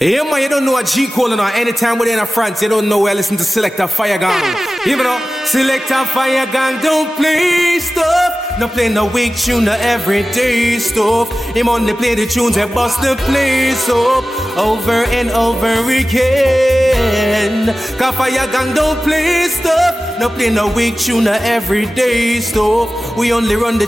Yeah, man, you don't know what G calling on. Anytime we're in France, you don't know where I listen to Selector Fire Gang. Even though Selector Fire Gang don't play stuff. No play no weak tune, no everyday stuff. Him only play the tunes that bust the place up over and over again. Cause Fire Gang don't play stuff. No play no weak tune, no everyday stuff. We only run the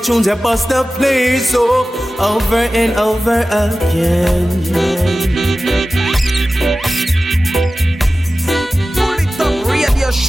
tunes that bust the place up over and over again.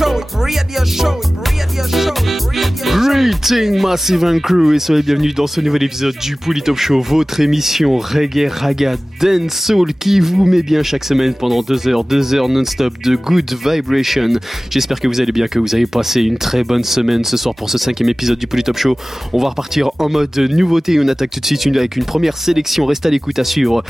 Show it, radio show it, radio show it, Greeting Massive and Crew et soyez bienvenus dans ce nouvel épisode du Pouli Top Show, votre émission reggae, raga, dance, soul qui vous met bien chaque semaine pendant deux heures, deux heures non-stop de good vibration. J'espère que vous allez bien, que vous avez passé une très bonne semaine ce soir pour ce cinquième épisode du Pouli Top Show. On va repartir en mode nouveauté, on attaque tout de suite avec une première sélection. Reste à l'écoute à suivre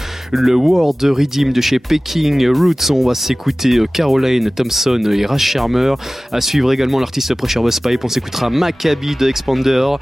le World Redeem de chez Peking Roots. On va s'écouter Caroline Thompson et Rash Shermer. À suivre également l'artiste Pressure Buzz Pipe. On s'écoutera Maccabi de Expander.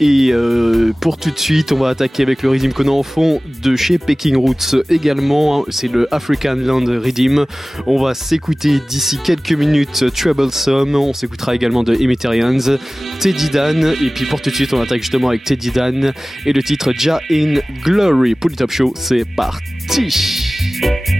Et euh, pour tout de suite, on va attaquer avec le Redeem qu'on a en fond de chez Peking Roots également. C'est le African Land Redeem. On va s'écouter d'ici quelques minutes Troublesome. On s'écoutera également de Emitarians, Teddy Dan. Et puis pour tout de suite, on attaque justement avec Teddy Dan et le titre Ja in Glory. Pour le top show, c'est parti.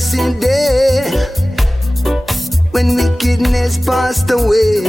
blessed day when wickedness passed away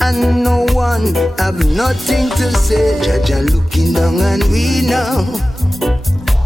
and no one have nothing to say. Jaja looking down and we know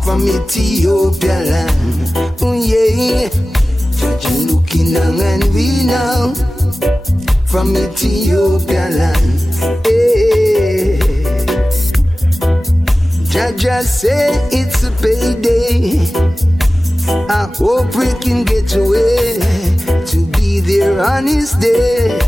from Ethiopia land. Oh yeah, Jaja looking down and we know from Ethiopia land. Hey. Jaja say it's a payday. I hope we can get away to be there on his day.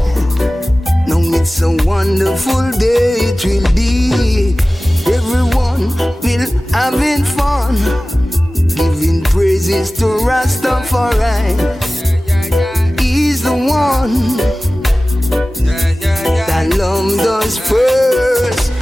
Now it's a wonderful day it will be. Everyone will having fun, giving praises to Rastafari. He's the one that loved us first.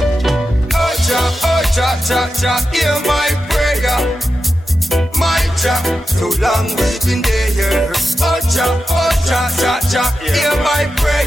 Oh, cha, oh, cha, cha, cha, hear my prayer. Jah, so long we've been there. Oh Jah, oh Jah, Jah, Jah, hear my prayer.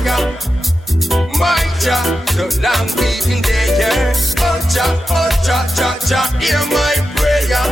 My Jah, so long we've been there. Oh Jah, oh Jah, Jah, Jah, hear my prayer.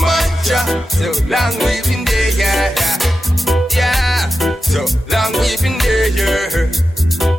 My Jah, so long we've been there. Yeah, so long we've been there.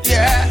Yeah,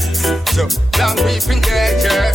so long we've been there.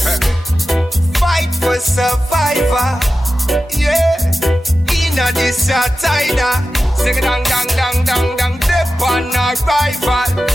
Fight for survivor. Yeah, inna this a tida. Sing dang dang dang dang dang. Dip on a rival.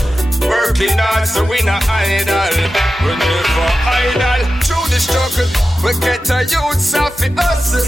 Working hard so we not idle. We never idle. Through the struggle, we get a youth off the hustle.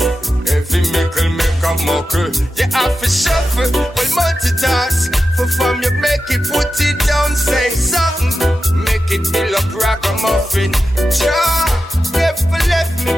Every mickle make a muckle. You have to shuffle. Well, multitask. For fun, you make it, put it down, say something. Make it feel up ragamuffin. Jah, never left me.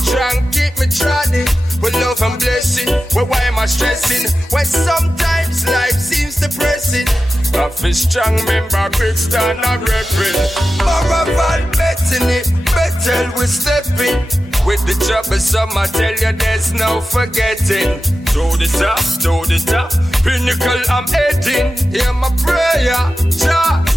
Me strong, keep me trotting. With love and blessing, well, why am I stressing? Well, sometimes life seems depressing. I feel strong member, quick stand a repping. Maraval betting it, better we stepping. With the trouble, some I tell you there's no forgetting. To the top, to the top, pinnacle I'm heading. Hear my prayer, Jah,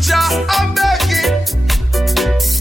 Jah, I'm begging.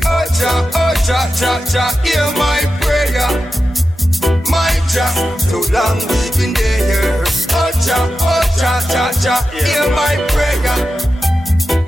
Oh Jah, oh Jah, Jah, Jah, hear my prayer. My Jah, too long we've been there. Oh Jah, oh Jah, Jah, Jah, hear my prayer.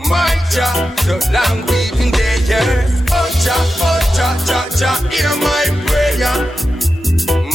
My Jah, too long we've been there. Oh Jah, oh Jah, Jah, Jah, hear my prayer.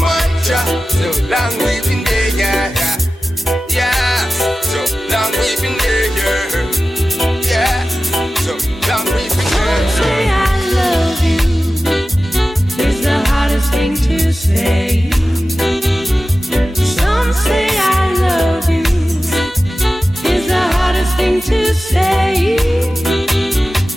My Jah, too long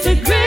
It's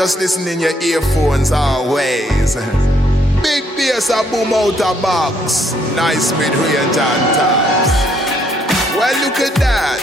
just listen in your earphones always. Big bass a boom out a box. Nice mid-range and tops. Well, look at that.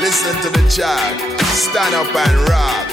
Listen to the track. Stand up and rock.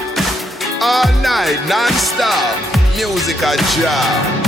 All night, non-stop. Music a job.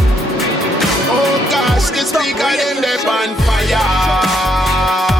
Oh gosh, the speaker them they on fire.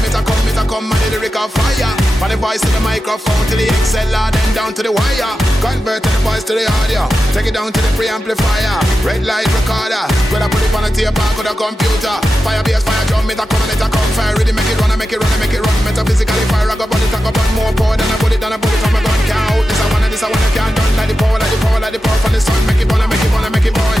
Come, it a come, it a come, it and the lyric of fire. From the voice to the microphone to the XLR, then down to the wire. Convert the voice to the audio. Take it down to the preamplifier. Red light recorder. When I put it on a tape or the computer. Fire bass, fire drum, it a come, and it a come. Fire ready, make it run, make it run, make it run. Metaphysically fire, I go on it, I go on more power than a bullet, than a bullet from a gun. Can't out this, I wanna, this, I wanna, can't done. Like the power, like the power, like the power from the sun. Make it burn, make it burn, make it burn.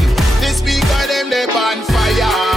This speaker, them, they on fire.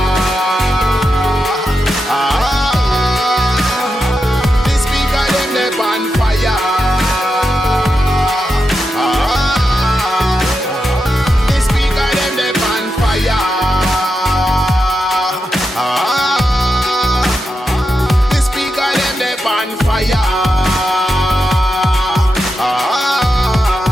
fire.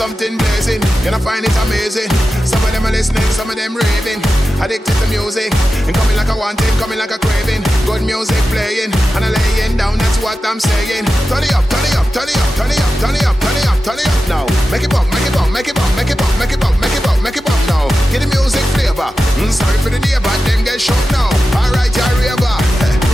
Something blazing. Know, find it amazing. Some of them are listening, some of them raving. Addicted to music. And coming like a wanting, coming like a craving. Good music playing. And I'm laying down, that's what I'm saying. Turn it up, turn it up, turn it up, turn it up, turn it up, turn it up, turn it up now. Make it bump, make it bump, make it bump, make it bump, make it bump, make it bump, make it bump now. Get the music flavor. Mm, sorry for the neighbor, them get shot now. Alright, I river.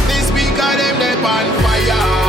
This speaker, them, they on fire.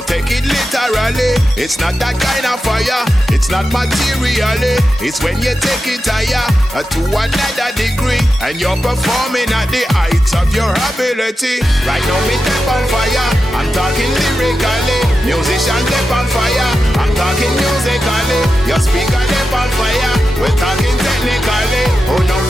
Don't take it literally. It's not that kind of fire. It's not materially. It's when you take it higher uh, to another degree and you're performing at the heights of your ability. Right now, me step on fire. I'm talking lyrically. Musicians step on fire. I'm talking musically. Your speaker step on fire. We're talking technically. Oh no,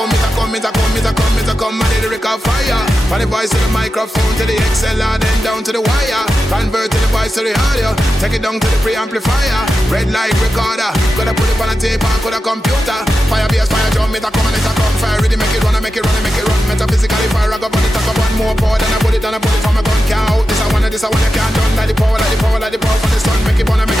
come, it a come, it a come, it a come, it a come, and lyric of fire. From the voice to the microphone to the XLR, then down to the wire. Convert to the voice to the audio. Take it down to the preamplifier. Red light recorder. Coulda put it on a tape or coulda computer. Fire bass, fire drum, it a come and it a come. Fire ready, make it run, make it run, make it run. Metaphysically fire, I go on it, I go on more power than a bullet, than a bullet from a gun. Can't out this, I wanna, this I wanna, can't done. Like the power, like the power, like the power from the sun. Make it burn, make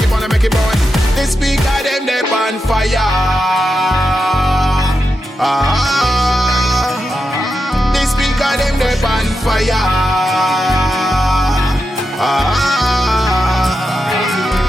it burn, make it burn. This speaker, them, they on fire. Ah, the speaker them they on fire. Ah,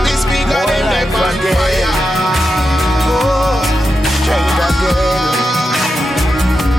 the speaker them they on fire. Oh, straight again.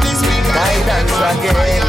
The speaker guidance again.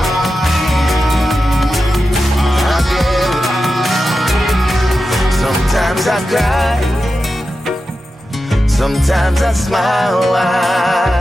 Again. Sometimes I cry. Sometimes I smile.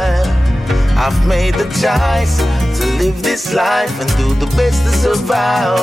I've made the choice to live this life and do the best to survive.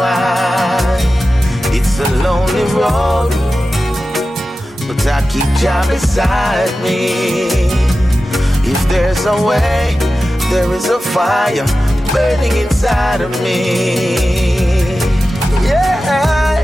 It's a lonely road, but I keep Jah beside me. If there's a way, there is a fire burning inside of me. Yeah,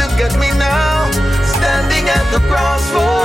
look at me now, standing at the crossroads.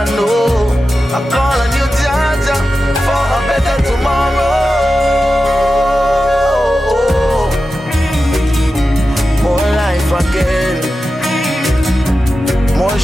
I know I call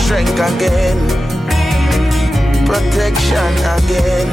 strength again, protection again,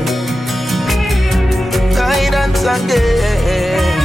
guidance again,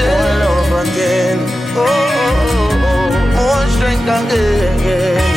more love again. Oh, oh, oh, more strength again,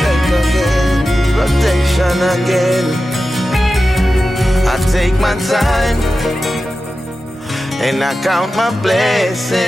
strength again, protection again. I take my time and I count my blessings.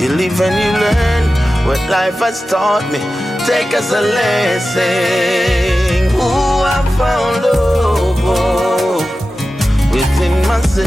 You live and you learn what life has taught me. Take as a lesson. Ooh, I found love within myself.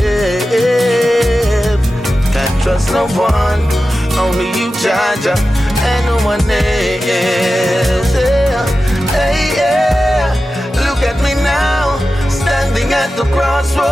Can't trust no one, only you, Jaja, and no one else. Yeah. Hey, yeah. Look at me now, standing at the crossroad.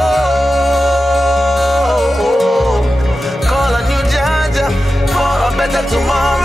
Call on you, Jaja, for a better tomorrow.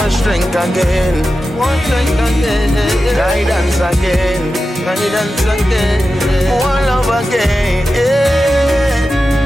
More strength again, more strength again. Guidance again, guidance again. More love again,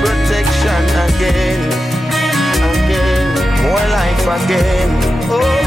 protection again, again. More life again. Oh.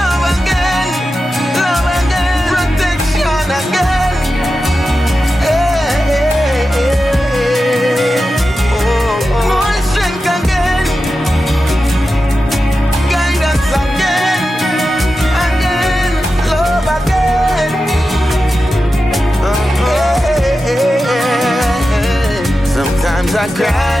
I cry.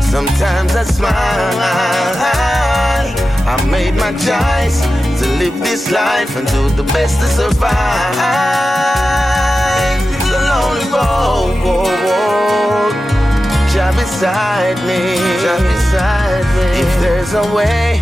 Sometimes I smile. I made my choice to live this life and do the best to survive. It's a lonely road. Jah beside me. Jah beside me. If there's a way,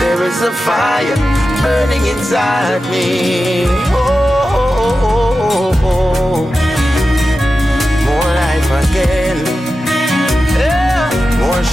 there is a fire burning inside me. Oh,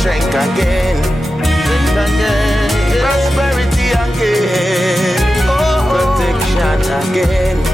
strength again. Strength again. Prosperity again. Oh, oh, oh. Protection again.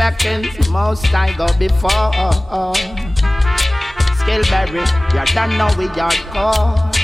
Respecting most I go before. Skillberry, you don't know we are called.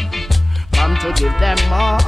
Come to give them more.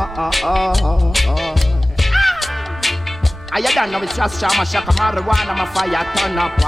I don't know it's just shama shaka marijuana, my fire turn up.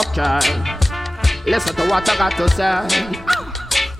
Okay, listen to what I got to say.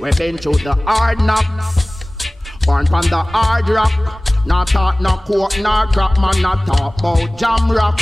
We've been through the hard knocks, born from the hard rock. Not talk no coke, no drop, man, not talk about jam rock.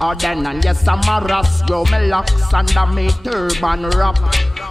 Or then and yes, I'm a ras, grow me locks under me turban rap.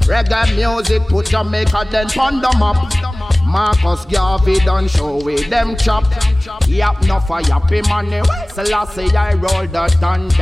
Reggae music put Jamaica then pon the map. Marcus Garvey done show with them chop. Yap no for yappy money. Selassie I roll the thunder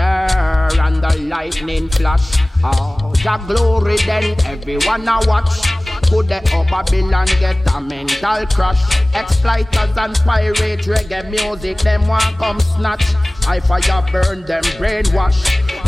and the lightning flash. Oh, the glory then everyone a watch. Could the Babylon get a mental crash? Exploiters and pirate reggae music, them want come snatch. I fire burn them brainwash.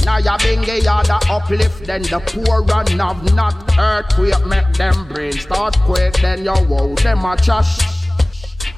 Now ya ya the uplift, then the poor run have not earthquake make them brain start quake. Then you wow them a trash.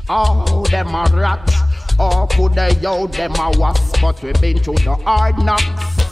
Oh, them a rat. Oh, could they yo them a wasp? But we been through the hard knocks.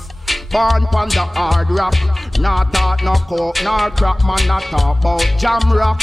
Born pon the hard rock. Not talk no coke, nor crack, man. Not talk about jam rock.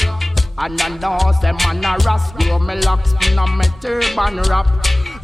And I know them man a ras, grow me locks, on me turban rap.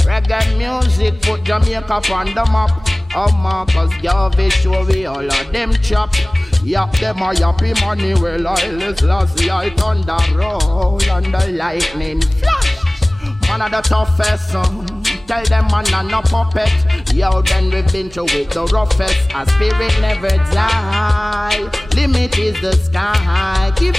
Reggae music put Jamaica on the map. Oh Marcus Garvey show we all of them chop. Yap them a yappy money well I is last I thunder roll and the lightning flash. Man of the toughest son. Tell them man a no puppet. Yo, then we've been through it the roughest. A spirit never die. Limit is the sky. Give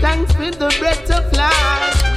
thanks with the breath to fly.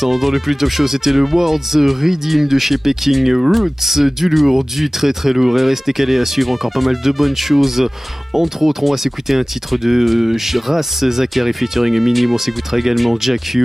Dans le plus top show, c'était le World's Redeem de chez Peking Roots. Du lourd, du très très lourd. Et restez calés à suivre encore pas mal de bonnes choses. Entre autres, on va s'écouter un titre de Ras Zachary featuring Minim. On s'écoutera également Jack.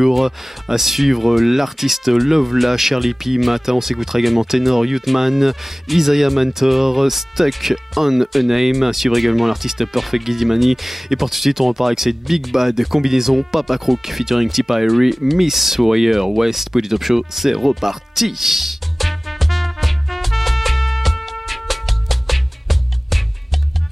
À suivre l'artiste Lovela, Charlie P. Mata. On s'écoutera également Tenor Youthman, Isaiah Mentor, Stuck on a Name. À suivre également l'artiste Perfect Gidimani. Et pour tout de suite, on repart avec cette Big Bad combinaison Papa Crook featuring Tipari, Miss Wire West Top Show. C'est reparti!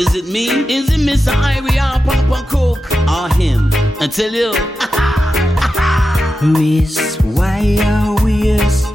Is it me? Is it Mr. Irie or Papa Cook? Or him? I tell you. Miss Wire Wheels.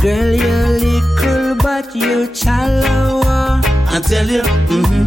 Girl, you're little, but you're shallow. I tell you. Mm-hmm.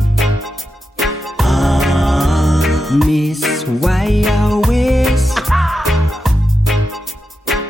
Miss Wire Wheels.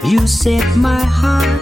You set my heart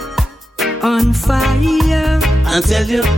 on fire. I tell you.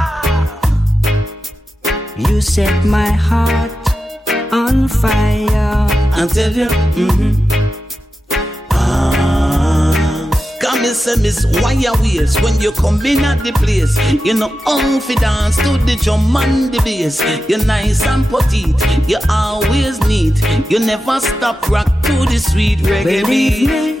Dance to the bass. You're nice and petite, you always neat. You never stop rock to the sweet reggae Believe beat. me,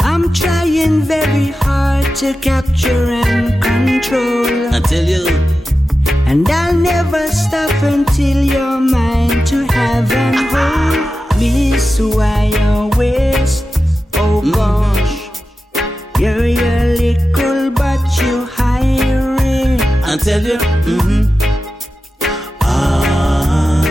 I'm trying very hard to capture and control. I tell you, And I'll never stop until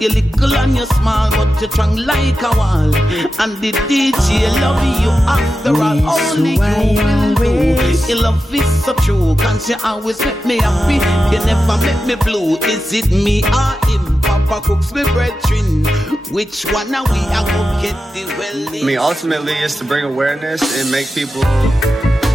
You little and you small, but you strong like a wall. And the DJ love you after all. Only you will do. Your love is so true, cause you always make me happy. You never make me blue. Is it me or him? Papa cooks me brethren. Which one are we? I go get the well. I mean, ultimately, is to bring awareness and make people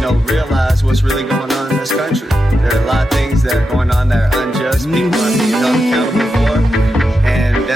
you know, realize what's really going on in this country. There are a lot of things that are going on that are unjust. People are being held accountable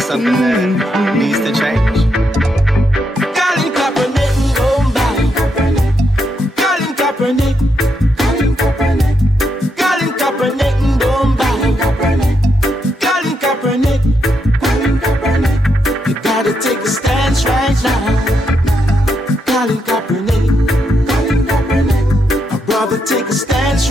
something that needs to change.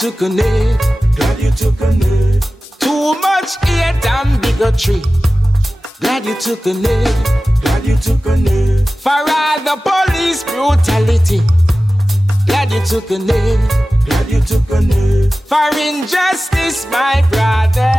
took a knee. Glad you took a knee. Too much hate and bigotry. Glad you took a knee. Glad you took a knee. For all the police brutality. Glad you took a knee. Glad you took a knee. For injustice, my brother.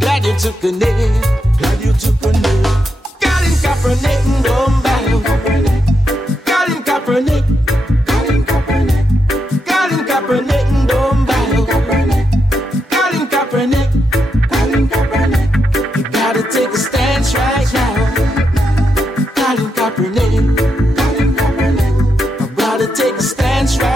Glad you took a knee. Glad you took a knee. Colin Kaepernick, don't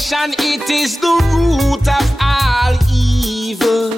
Temptation, it is the root of all evil.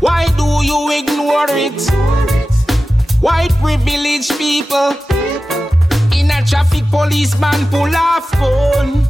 Why do you ignore it? White privileged people. In a traffic policeman pull off gun.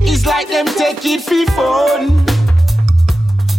It's like them take it for fun.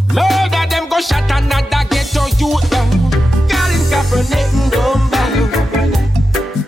Murder them go shot another ghetto youth. Colin Kaepernick, don't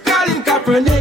Colin Kaepernick.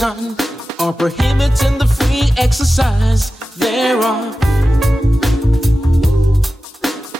prohibition or prohibiting the free exercise. Thereof,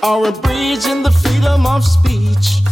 or abridging the freedom of speech.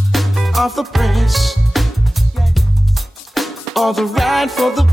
Of the press, or the right for the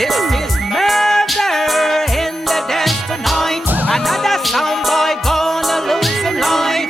This is murder in the dance tonight. Another sound boy gonna lose him life.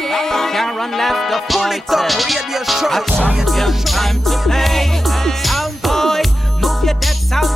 Karen left the Pull it up, radio show. A champion time to play. Sound boy, move your dead sound.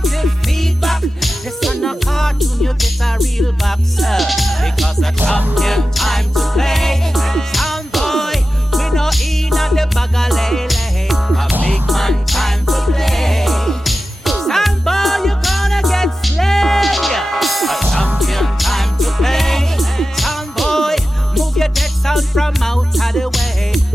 positive feedback. This not a cartoon, you get a real boxer. Because I come here time to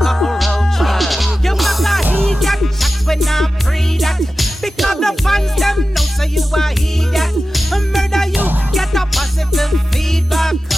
cockroach. You must a hear that's when I pray that. Because the fans them know so you a idiot. Murder you, get a positive feedback.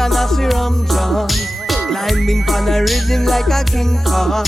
Session I see Ram John Climbing on a rhythm like a King Kong.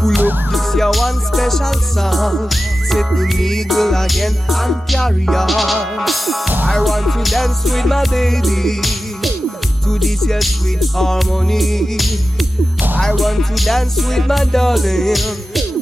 Pull up this your one special song. Set the eagle again and carry on. I want to dance with my baby. To this your sweet harmony. I want to dance with my darling.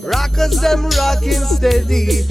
Rockers them rocking steady.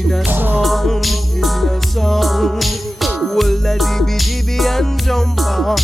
In a song, in a song Well, a dibby and jump on.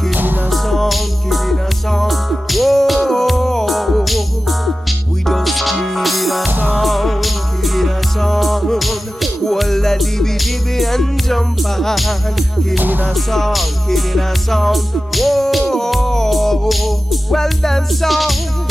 Killing a song, killing a song. Whoa, we just killing a song, killing a song. Well, a dibby dibby and jump on. Killing a song, killing a song. Whoa, well done song.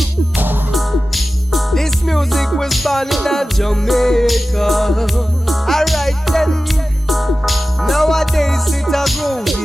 This music was born in Jamaica.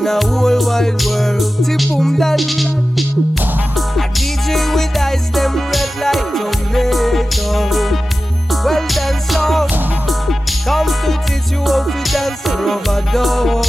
In a whole wide world. Tipum dan. A DJ with eyes them red like tomato. Well done song. Come to teach you how to dance rubber dove.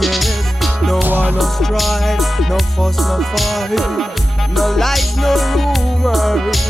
Yes, no one no strife, no fuss, no fight, no lies, no rumors.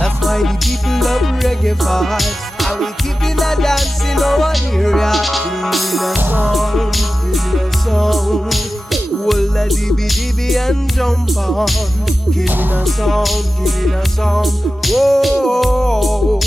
That's why the people love reggae vibes. And we keeping a dance in our area. In a song, in a song. Well, a dibby dibby and jump on. Killing a song, killing a song. Whoa,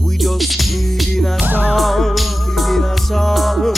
we just killing a song, killing a song.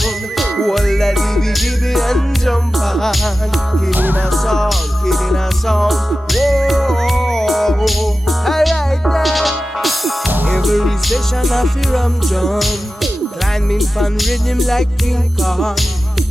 Well, a dibby dibby and jump on. Killing a song, killing a song. Whoa. Every session I feel I'm John Climbing fan rhythm like King Kong.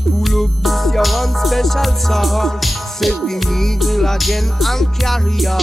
Pull up this your one special song. Set the eagle again and carry on.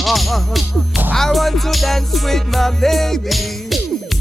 I want to dance with my baby.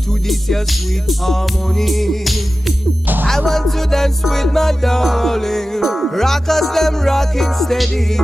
To this your sweet harmony. I want to dance with my darling. Rockers them rocking steady.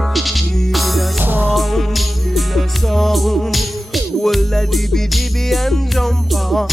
In a song, in a song well, a dibby dibby and jump on.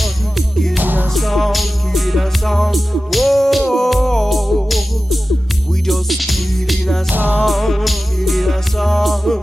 Killing a song, killing a song. Whoa, we just killing a song, killing a song.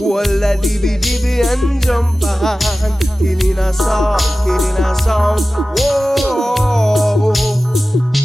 Well, a dibby dibby and jump on. Killing a song, killing a song. Whoa,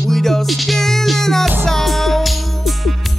we just killing a song.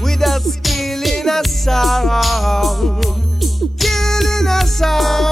We just killing a song. Killing a sound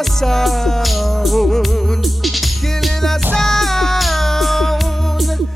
a sound, killing a sound,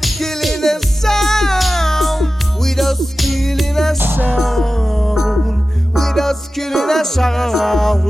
killing a sound. With us killing a sound, with us killing a sound.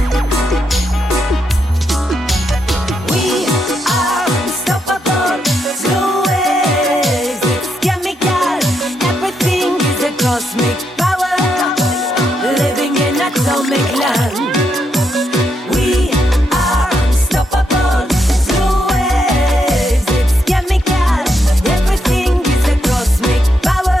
We are unstoppable. Do it. Scare me cat. Everything is a cosmic power.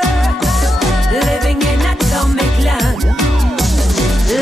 Living in a land.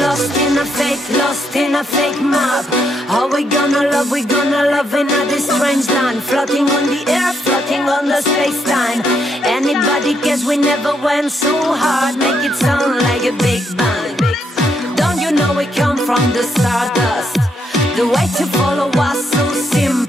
Lost in a fake, lost in a fake map. How we gonna love? We gonna love in a distrange line. Floating on the air, floating on the space-time. Anybody guess we never went so hard? Make it sound like a big bang. We come from the stardust? The way to follow was so simple.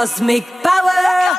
Cosmic power.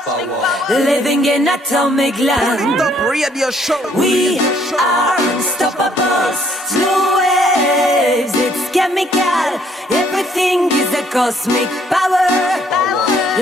Living in atomic land. radio show. We are unstoppable. Slow waves, it's chemical. Everything is a cosmic power.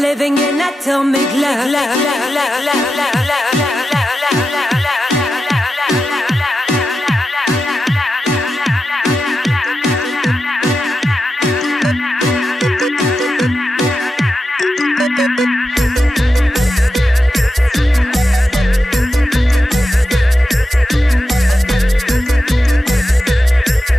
Living in atomic land.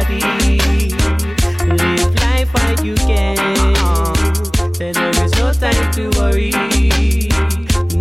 Nobody. Live life while you can. There is no time to worry.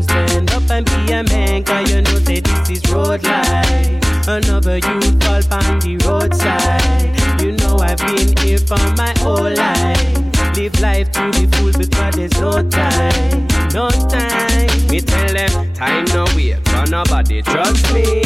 Stand up and be a man, cause you know say this is road life. Another youth fall on the roadside. You know I've been here for my whole life. Live life to the full because there's no time, no time. Me tell them, time no wait for nobody, trust me.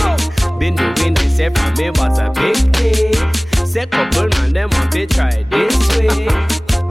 Been doing this from me was a big thing. Say couple man, them want to try this way.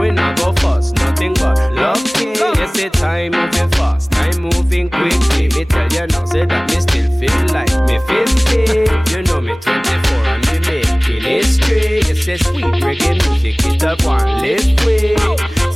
We not go fast, nothing but lucky. Eh. You say time moving fast, time moving quickly. Me tell you now, say that me still feel like me 50. You know me 24 and me making history. You say sweet reggae music, it up one lift way.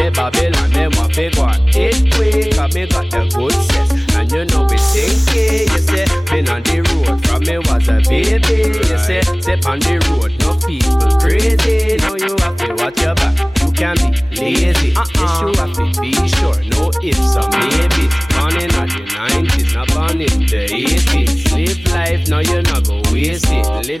Say Babylon, them want to go on it quick. Cause me got the good sense, and you know we think it. You say, been on the road from me was a baby. You say, step on the road, no people crazy. Now you have to watch your back. You can be lazy. Uh-uh. Yes, you have to be sure. No ifs or maybes. Born in the 90s, not born in the 80s. Live life, now you're not gonna waste it. Let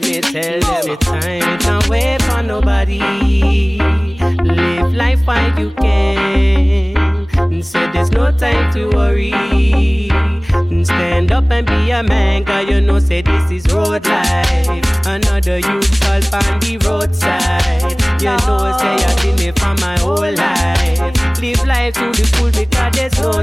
me tell them. Say time it not wait for nobody. Live life while you can. And say there's no time to worry. And stand up and be a man, cause you know say this is road life. Another youth fall on the roadside. You know say I've been here for my whole life. Live life to the full because there's no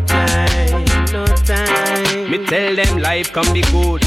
time, no time. Me tell them life can be good,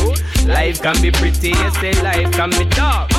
life can be pretty. You say life can be dark.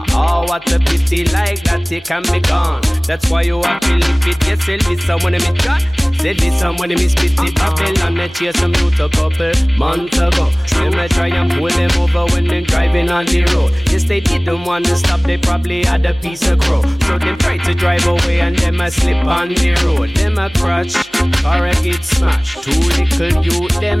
Oh, what a pity, like that it can be gone. That's why you have to live it. You say this someone me chat, say this someone in me spit it. Babylon me chase some root a couple months ago. Them I try and pull them over when them driving on the road. Yes, they didn't want to stop, they probably had a piece of crow. So them try to drive away and them I slip on the road them a crutch or a get smashed. Too little youth, them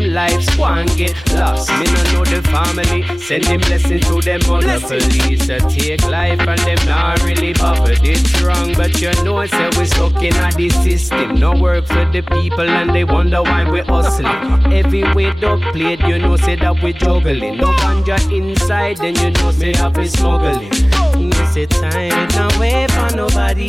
lives one get lost. Me no know the family, sending blessings to them on the police. I take life and them not really bothered. It's wrong, but you know it's say we stuck in this system. No work for the people and they wonder why we hustling. Every way dog played, you know say that we juggling. No ganja inside, then you know say have we smuggling. It's a time, it don't wait for nobody.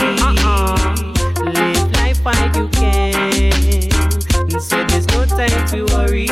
Uh-uh find you can. Say there's no time to worry.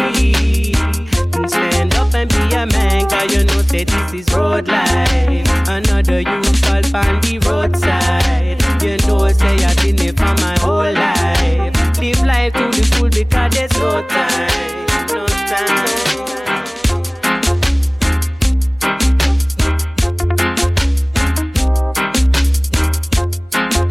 Stand up and be a man, cause you know that this is road life. Another you fall on the roadside. You know, say I've been here for my whole life. Live life to the full because there's no time, no time.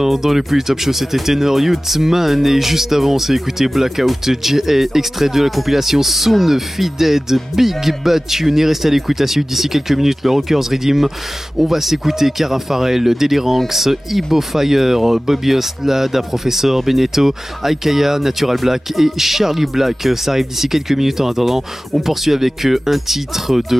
Dans le plus top show c'était Tenor Youthman et juste avant on s'est écouté Blackout J.A. extrait de la compilation Soon Dead Big Bad Tune et restez à l'écoute à suivre d'ici quelques minutes le Rockers Redeem on va s'écouter Cara Farrell, Deliranx, Ibo Fire, Bobby Oslada, Professor Beneto, Aikaya, Natural Black et Charlie Black. Ça arrive d'ici quelques minutes en attendant. On poursuit avec euh, un titre de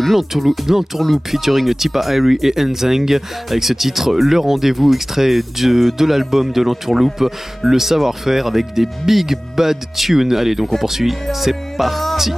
l'Entourloupe featuring Tipa Irie et Enzeng. Avec ce titre Le Rendez-vous extrait de, l'album de l'Entourloupe Le Savoir-faire avec des Big Bad Tunes. Allez donc on poursuit. C'est parti.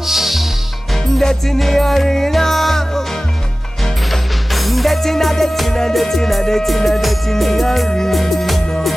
That's in a, that's in a, that's in a, that's in a, that's in the arena.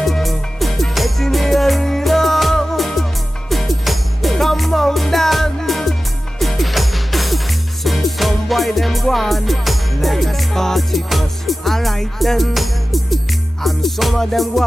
That's in arena. Come on down. So some boy them go like a Spartacus. Alright then. And some of them go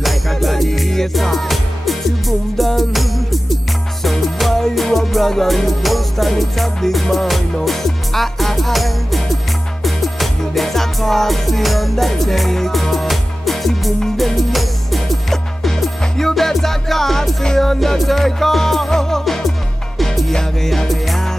like a gladiator. To boom down. So why you a brother, you don't stand it a big minus. I, I, I. Call the undertaker. See boom then yes. You better call the undertaker. Yaga yaga yaga. Yaga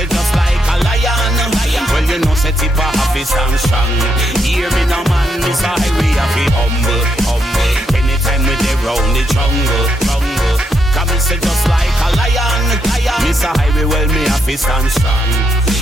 say just like a lion. Well, you know, set it a happy stand strong. Hear me now, man. Irie, I feel humble. humble. Anytime we dey round the jungle. jungle. Come me say just like a lion. lion. Miss Highway, well, me to stand strong.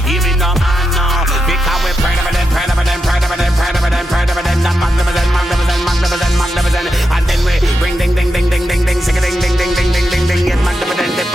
Hear me now, man, now. Because we proud of them, proud of them, proud of them, proud of them, proud of them. That magnificent, magnificent, magnificent, magnificent. And then we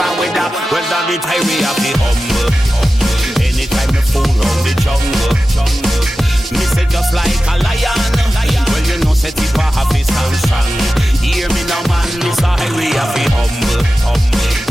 and with that, well down the time we have the humble. Anytime you fool round the jungle, me say just like a lion. Well you know say I have happy stand strong. Hear me now man, this a highway have the humble.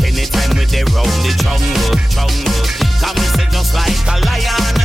Anytime we they round the jungle, jungle. Come me say just like a lion.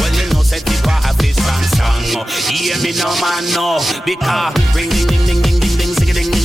Well you know say I have happy stand strong. Hear me now man, no because ring ding ding ding ding ding ding ding.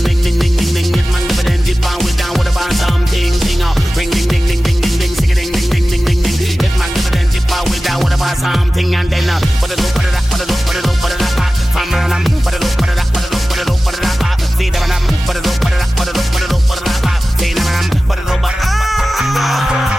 Something, and then uh, put it up, put it up, put it up, put it up, put it up, from around them, put it up, put it up, put it up, put it up, put it up, see them, put it up, put it up, put it up, put it up, put it up, see them, put it up, put it up.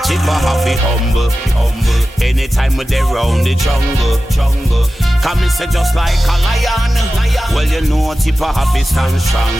Chipper happy humble, humble. Anytime we dey round the jungle, jungle. Come and say just like a lion, lion. Well you know Tipper happy stand strong.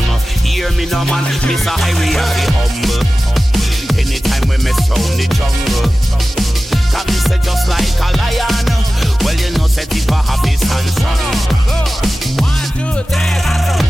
Hear me no man, Mr. Harry happy humble. Anytime we mess round the jungle, and say just like a lion. Well you know say Tipper happy stand strong. One, two, three,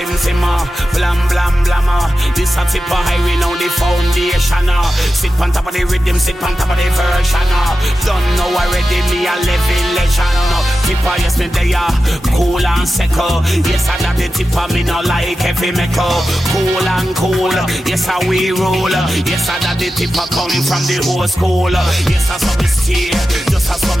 simmer. Blam, blam, blammer. This a tip of highway now, the foundation. uh. Sit on top of the rhythm, sit on top of the version. uh. Don't know already, me a living legend. uh. Tip of, yes, me they are cool and secure. Yes, I got the tip of me no like heavy metal. Cool and cool. Yes, I we roll. Yes, I got the tip of come from the old school. Yes, I saw me stay. Just as some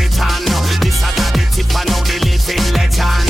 it on. This I got the tip of now, the living legend.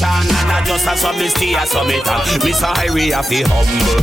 Foundation. And I just a submit stay a summit. Mr. Harry a fi humble.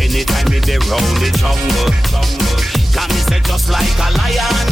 Anytime me dey round the jungle. Can me say just like a lion.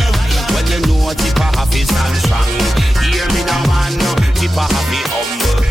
Well you know Tipper happy stand strong. Hear me now man, Tipper happy humble.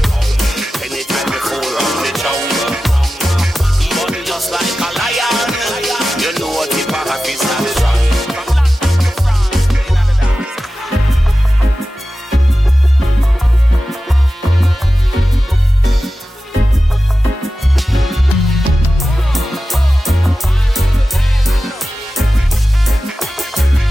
Anytime me fall round the jungle. But just like a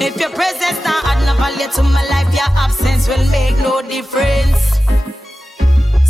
If your presence not add no value to my life, your absence will make no difference.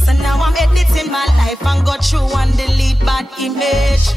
So now I'm editing my life and go through and delete bad image.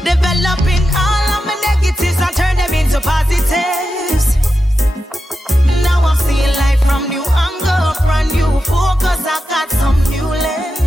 Developing all of my negatives and turn them into positives. Now I'm seeing life from new angle, brand new focus. I got some new lens.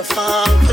Myself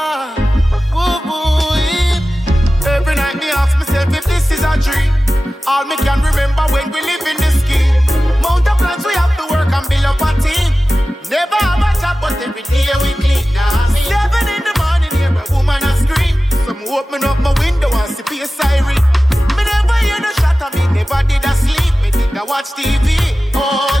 watch TV. Oh,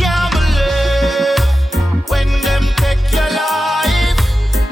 can't believe when them take your life.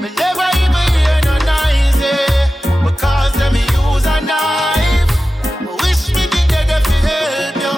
Me never even hear no noise, because them use a knife. Me wish me did dead if you help you,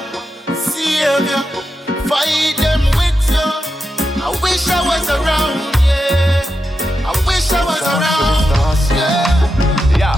save you, fight them with you. I wish I was around, yeah. I wish I was around, yeah. Yeah,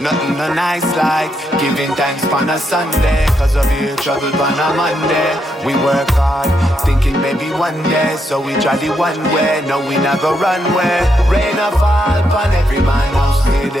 nothing no nice like giving thanks on a Sunday. Cause of you trouble on a Monday. We work hard, thinking maybe one day. So we try the one way, no we go run way. Rain or fall upon every man house need.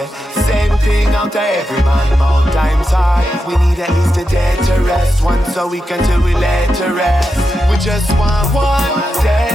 Same thing out every man more times hard. We need at least a day to rest. One so we can till we lay to rest. We just want one day.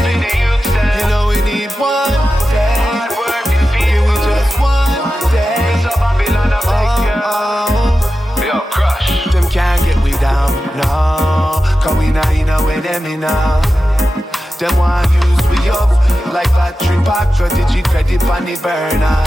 You know we need one no. Cause we not in a way them enough. Them want use we up like battery pack, digi credit on the burner.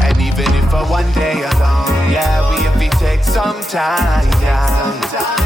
And even if for one day alone, yeah, we have to take some time, yeah.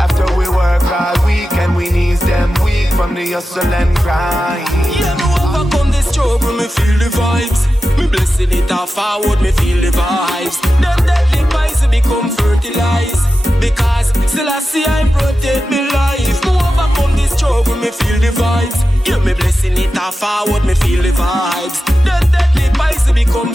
After we work all week and we needs them weak from the hustle and grind. Yeah, me overcome the struggle, me feel the vibes. Me blessing it off forward, me feel the vibes. Them deadly vibes become fertilized. Because still I see I protect me life. Me overcome the struggle, me feel the vibes. Yeah, me blessing it off forward, me feel the vibes. Them deadly vibes become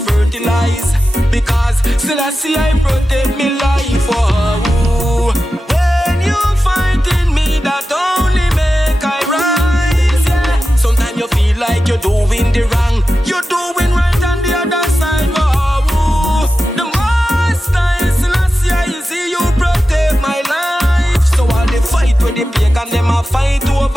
fertilized. Because still I see I protect me life. Oh, when you find in me that only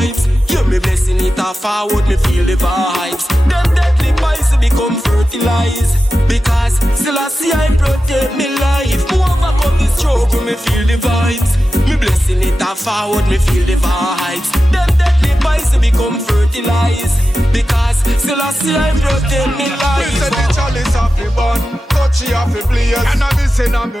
vibes. Yeah, me blessing it off forward, me feel the vibes. Them deadly boys become fertilized. Because still I see I protect me life. Move overcome the struggle, me feel the vibes. Me blessing it off forward, me feel the vibes. Them deadly boys become fertilized. Because still I see I protect me life. Me say the chalice off the bun, touchy off the blaze. And I be saying on me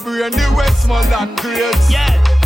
brain, the Westmoreland grades. Yeah, keep me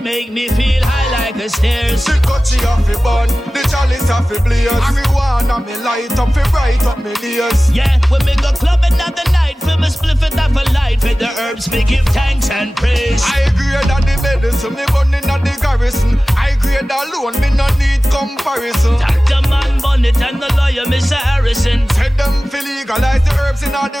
make me feel high like the stairs. The touchy off the bun, the chalice off the blaze. And me light up, fi bright up me days. Yeah, when me go clubbing at the night, feel me spliff it off a light with the herbs, me give thanks and praise. I agree that the medicine, me burning at the garrison. I agree that alone, me no need comparison. Dr. Man Bonnet and the lawyer, Mr. Harrison. Said them fi legalize the herbs in all the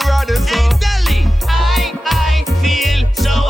Radisson. Hey, Delhi, I, I feel so.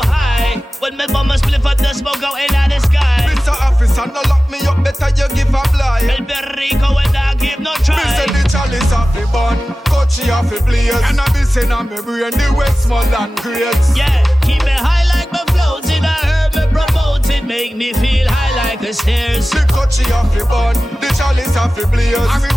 When me bum a spliff up the smoke out in the sky. Mr. Officer, no lock me up, better you give a blind. El Perico and I give no try. Me say the chalice off the bun, touchy off the blaze. And I be saying on me brain, the Westmoreland grades. Yeah, keep me high like my floating. I heard me promoting, make me feel high like the stairs. The touchy off the bun, the chalice off the blaze. And me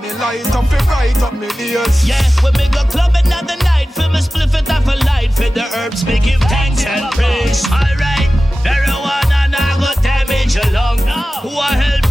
me light up, fi bright up me days. Yeah, when me go clubbing at the night, feel me spliff it off a light. For the herbs, me give thanks and praise. Alright, marijuana now go damage your lung. Who a help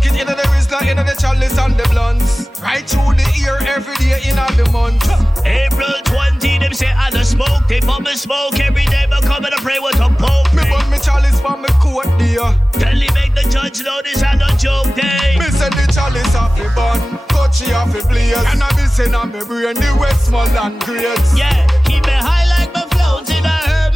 A smoke it in the Rizla, in the chalice and the blunts. Right through the ear every day in all the months. April 20, them say I don't smoke. They bum me smoke every day, but come and I pray what to poke. Me burn me chalice for me coat dear. Tell him make the judge know this I don't joke day. Me say the chalice off the bun, touchy off the blaze. And I be saying on me brain, the Westmoreland grades. Yeah, keep me high like my floating. I heard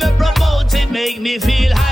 me promoting, make me feel high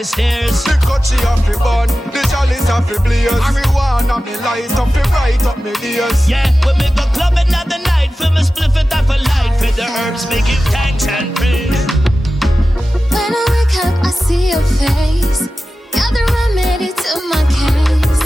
like the stairs. The touchy off the bun, the chalice off the blaze. And me wanna light up, fi bright up me days. Yeah, when me go clubbing at the night, feel me spliff it off a light. For the herbs, me give thanks and praise. When I wake up, I see your face. You're the remedy to my case.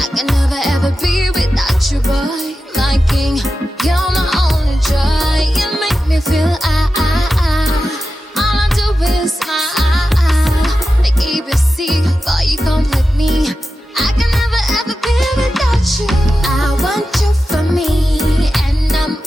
I can never ever be without you, boy. My king, you're my only joy. You make me feel I, I, I.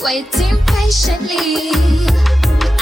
waiting patiently.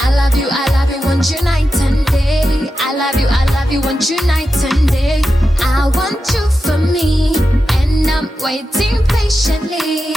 I love you, I love you, want you night and day. I love you, I love you, want you night and day. I want you for me, and I'm waiting patiently.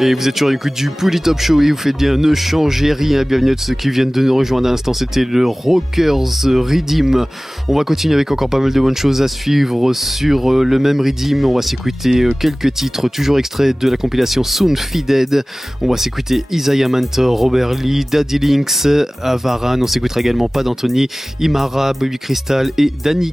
Et vous êtes sur l'écoute du Pouli Top Show et vous faites bien ne changez rien. Bienvenue à ceux qui viennent de nous rejoindre à l'instant. C'était le Rockers Redeem. On va continuer avec encore pas mal de bonnes choses à suivre sur euh, le même Redeem. On va s'écouter euh, quelques titres, toujours extraits de la compilation Soon Feeded. On va s'écouter Isaiah Mentor, Robert Lee, Daddy Links, Avaran. On s'écoutera également Pas d'Anthony, Imara, Bobby Crystal et Danny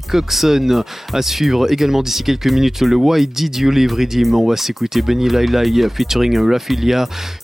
Coxon. À suivre également d'ici quelques minutes le Why Did You Leave Redeem. On va s'écouter Benny Lai featuring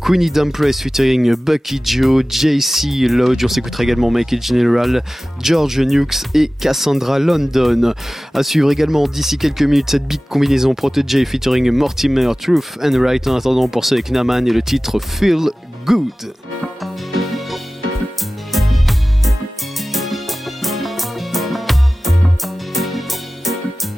Queenie Dumpress featuring Bucky Joe, JC Lodge. On s'écoutera également Michael General, George Nukes et Cassandra London. À suivre également d'ici quelques minutes cette big combinaison Protege featuring Mortimer, Truth and Right. En attendant, pour avec Naman et le titre Feel Good.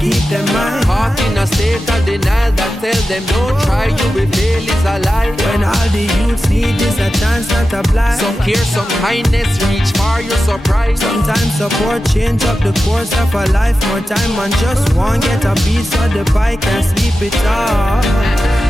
keep them mine. Caught in a state of denial that tell them don't try, you will fail is a lie. When all the youths need is a chance not a. Some care, some kindness, reach far, you're surprised. Sometimes support change up the course of a life. More time on just one, get a piece of the pie, can sleep it off.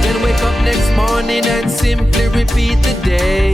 Then wake up next morning and simply repeat the day.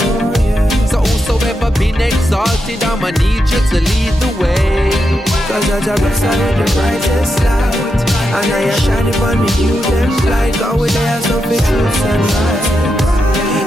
Oh, so whosoever been exalted, I'ma need you to lead the way. Cause I just bless with the brightest light And I am shining for me. You and flight Cause we there as of the truth and light.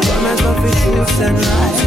Come as of the truth and light,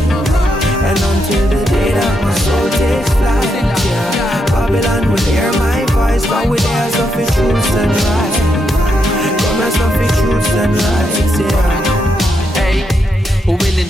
And until the day that my soul takes flight yeah. Babylon will hear my voice Cause we there as of the truth and light. Come as of the truth and light, yeah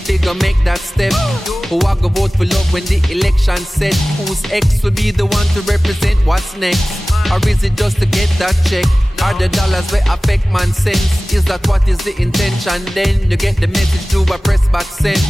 figure make that step. Who I go vote for love when the election set? Whose ex will be the one to represent what's next? Or is it just to get that check? Are the dollars where affect man sense? Is that what is the intention then? You get the message to I press back send?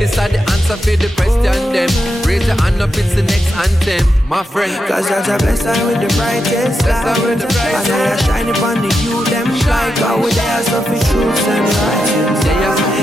This are the answer for the question them Raise your hand up, it's the next anthem, my friend Cause God's a blessing with the brightest light with the brightest. And I shine upon the you, them fly Cause we there so for truth and righteousness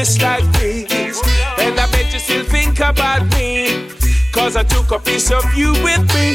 kiss like this. And I bet you still think about me. Cause I took a piece of you with me.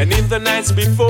And in the nights before.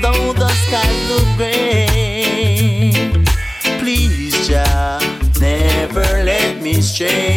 though the skies look gray. Please, Jah, never let me stray.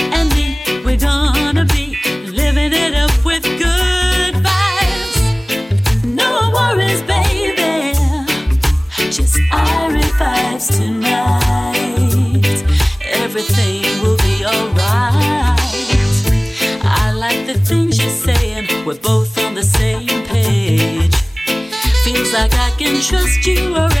Trust you already,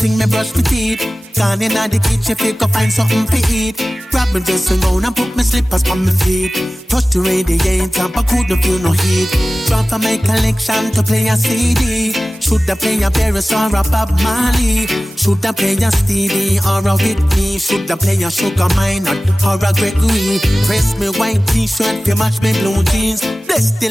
thing me brush my teeth. Gone in the kitchen, fi go find something to eat. Grab my dressing gown and put my slippers on my feet. Touch the radiator, but couldn't feel no heat. Drop for my collection to play a CD. Should I play a Paris or a Bob Marley? Should I play a Stevie or a Whitney? Should I play a Sugar Minott or a Gregory? Press me white t-shirt to match me blue jeans. Bless the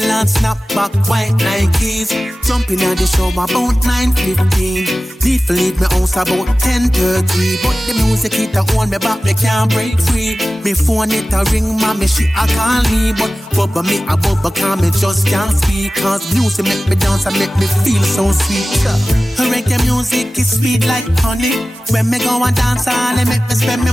land snapback white Nikes. Jumping at the show about 9.15. Leave to leave my house about 10.30. But the music hit a hold me back, me can't break free. Me phone it a ring, mommy she a call me. But bubba me a bubba can me just can't speak. Cause music make me dance and make me feel so sweet. Yeah. Reggae music is sweet like honey. When me go and dance it make me spend me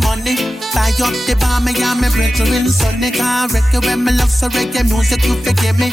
money. Buy up the bar, me and me brethren sonny. Cause reggae when me love so reggae music you forgive me.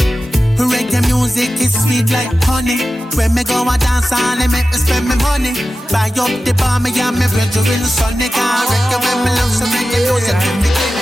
Reggae music is sweet like honey. When me go and dance all it make me spend me money. Buy up the bar, me and me brethren sonny. Cause reggae when me love so reggae music you forgive me.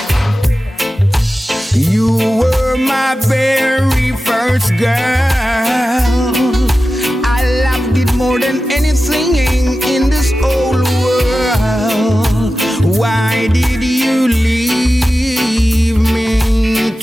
You were my very first girl. I loved it more than anything in this whole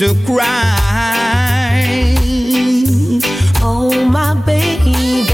to cry? Oh, my baby.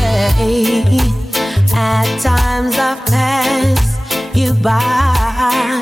At times I've passed you by.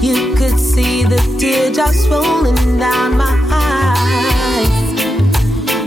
You could see the teardrops rolling down my eyes.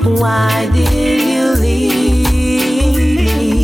Why did you leave me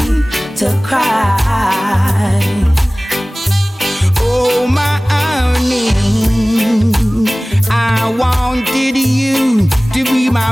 to cry?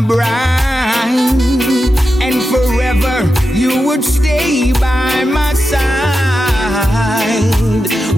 Bride, and forever you would stay by my side.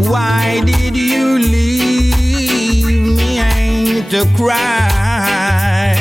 Why did you leave me to cry?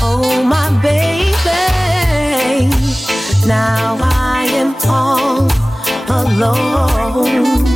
Oh, my baby. Now I am all alone.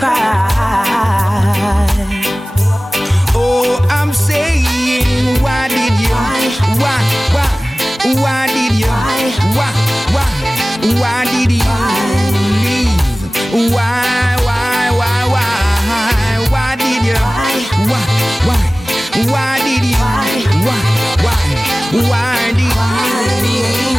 Cry?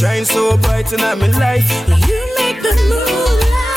Shine. And girl, Girl, you shine so bright in my life. You make the moonlight.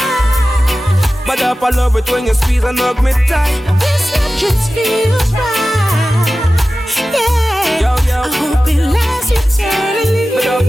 But up, I love it when you squeeze and hug me tight. This love just feels right. Yeah. Yo, yo. I hope it lasts eternally. But up,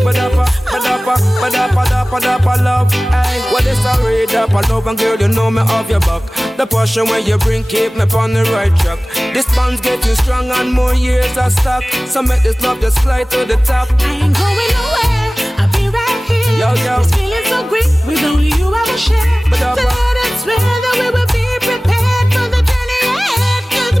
but up, but up, but up, but up, but up, love. Ay, what is a read up, I love and girl, you know me off your back. The passion when you bring keep me on the right track. This band's getting strong and more years are stuck. So make this love just fly to the top. I ain't going nowhere. I'll be right here. Yo, yo. This feeling so great with only you I will share. But the Lord, I swear that we will be prepared for the journey ahead. Cause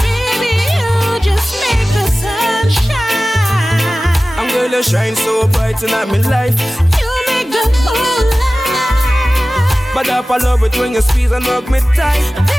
baby, you just make the sun shine. I'm you shine so bright in my life. You make the moonlight. But up, I love it when you squeeze and hug me tight.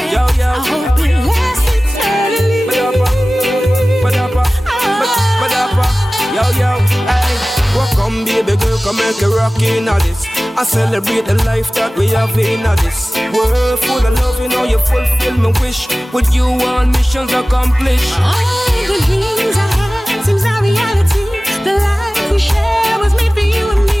Come, baby girl, come make a rock in this. I celebrate the life that we have in this world full of love. You know you fulfill my wish. With you, all missions accomplished. All the dreams I had seems our reality. The life we share was made for you and me.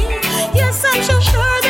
Yes, I'm so sure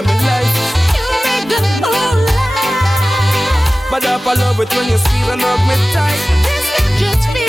bright in my life. You make the moonlight. But up, I love it when you squeeze and hug me tight. This love just feels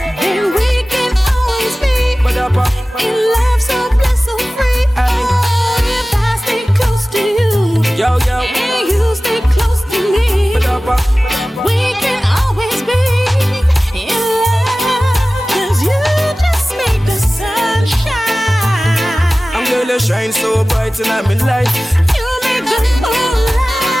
in my life. You make the moonlight.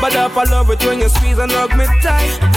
But up, I love it when you squeeze and hug me tight.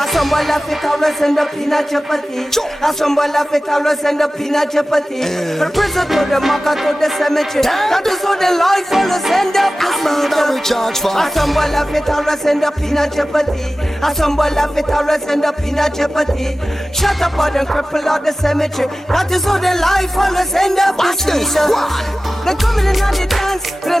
A somebody laugh it always end up in a jeopardy. A somebody laugh it always end up in a jeopardy. From prison to the market to the cemetery. That is how the life always end up to Murder we charge for. A somebody laugh it always end up in a jeopardy. A somebody laugh it always end up in a jeopardy. Shut up or them cripple out the cemetery. That is how the life always end up Watch to this, one. They coming in on the dance, them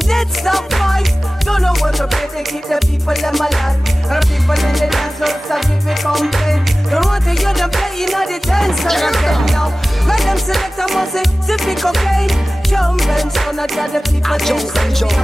dead stop fight. Don't know what to pay, they keep the people them alive. And the people in the dance floor start give it. Don't want to hear them playing at the dance hall again now. Let them select a music, zippy cocaine. Jump and son of the people jump and jump.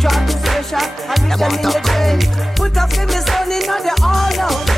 Drop the station and leave them in the drain. Put a famous son in on the all out.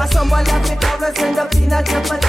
A somebody laugh it always end up in a jeopardy.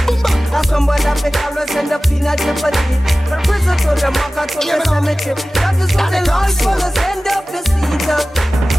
A somebody laugh it always end up in a jeopardy. From prison to the market to the cemetery. That is what the life always end up is leader.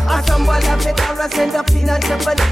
A somebody laugh it always end up in a jeopardy.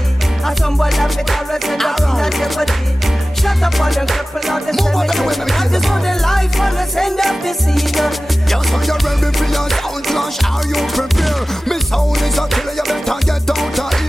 A somebody laugh it always end up in a jeopardy. Shut up on them cripple out the Move on to the women, cemetery. That is what the life always end up is leader. Yo, so you ready for your sound clash? Are you prepared? Me sound is a killer, you better get out of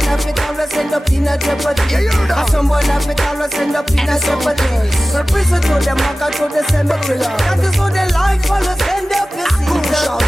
gate? A it always end up in a jeopardy. A somebody laugh it always end up in a jeopardy. From prison to the market to the cemetery. That is how the life always end up in season.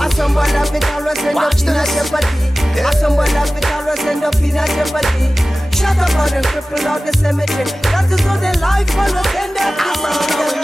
A somebody laugh it always end up in a jeopardy. A somebody it always end up in a jeopardy. Shut up on them cripple out the cemetery. That is how the life always end up in season.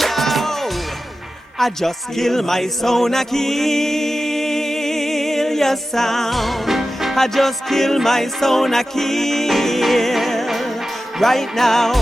I just kill my sound, I kill your sound. I just kill my son, I kill right now.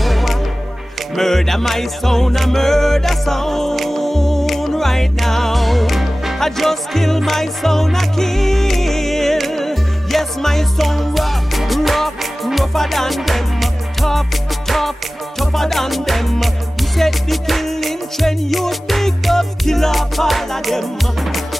Murder my son, I murder son right now. I just kill my son, I kill. Yes, my son rough, rough, rougher than them. Tough, tough, tougher than them. You said the killing trend, you big up, kill off all of them.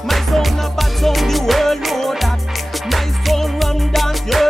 My son a bad son, the world know that. Your.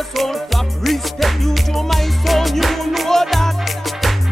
Respect you my son, you know that.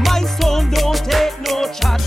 My son don't take no chat.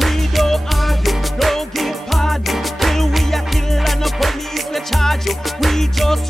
We don't argue, don't give pardon. Kill we a kill and the police charge you. We just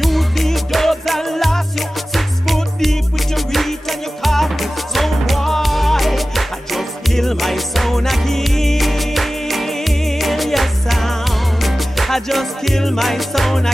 you. Six foot deep with your reach and your coffin. So why? I just kill my son a kill. Yes, sound. I just kill my son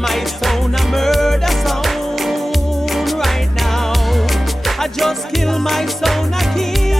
my son a murder son. Right now. I just kill my son a kill.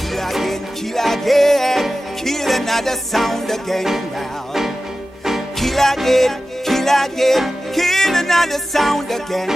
Kill again, kill again, kill another sound again now. Kill again, kill again, kill another sound again.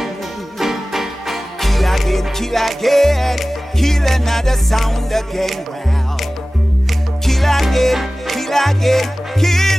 Kill again, kill again, kill another sound again. Well, kill again, kill again, kill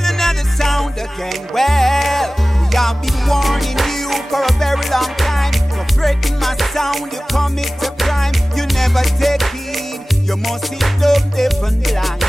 sound again. Well, we have been warning you for a very long time. You threaten my sound, you commit a crime. You never take heed. You must dumb, deaf and blind.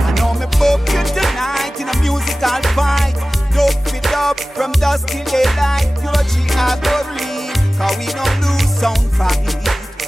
I know me book you tonight in a musical fight. Dope it up from dusk till daylight. Your G I go read, cause we don't lose sound fight.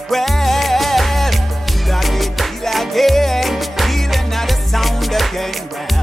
Well, kill again, kill again, kill another sound again. Well,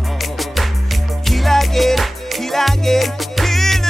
kill again. Kill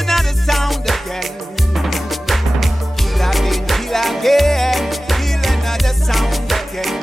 again, kill another sound again.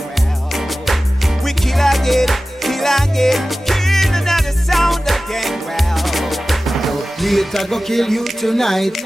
We kill again, kill again, kill another sound again. Well, Later go kill you tonight.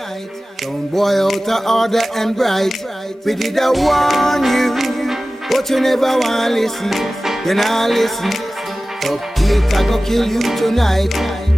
Don't boy out of order and bright. We did a warn you, but you never want listen. You not listen. So later go kill you tonight.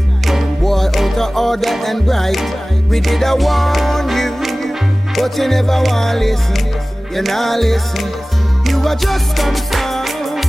Boy out of order and bright. We did a warn you, but you never wanna listen. You're not listen. You are just some sound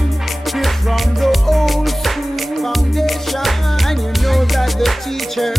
from the old school foundation, and you know that the teacher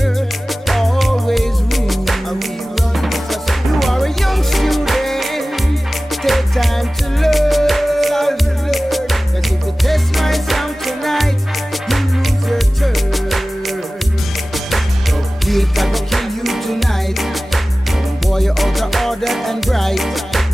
out and bright.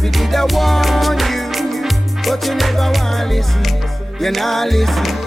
We did I warn you, but you never want to listen. You're not listen.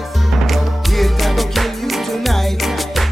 Beat I go kill you tonight.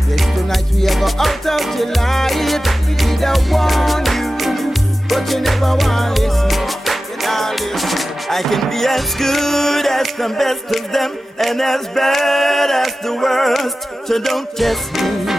Yes, tonight we are go out of your light. We did I warn you, but you never want listen. You not listen. I can be as good as the best of them and as bad as the worst. So don't test me.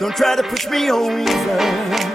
Don't try to push me over.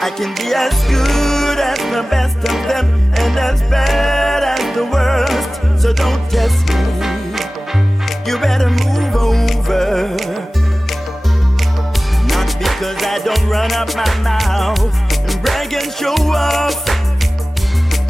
I can be as good as the best of them and as bad as the worst. So don't test me. You better move over. Not because I don't run up my mouth and brag and show off.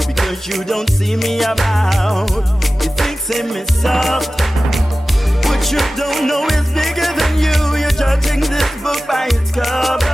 Because you don't see me about. You think say me soft. What you don't know is bigger than you. You're judging this book by its cover.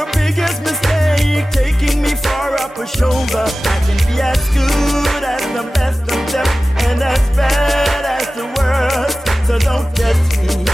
Your biggest mistake, taking me for a pushover. I can be as good as the best of them, and as bad as the worst. So don't test me.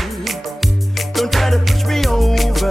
Don't try to push me over.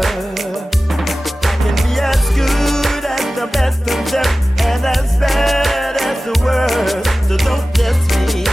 I can be as good as the best of them, and as bad as the worst. So don't test me.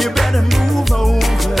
You better move over.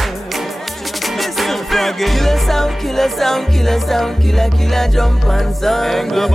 Sound, killer sound, killer sound, killer, killer jump and sound. Killer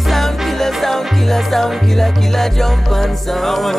sound, killer sound, killer sound, killer, killer jump and sound.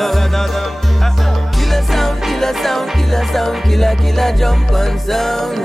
Killer sound, killer sound, killer sound, killer, killer jump and sound.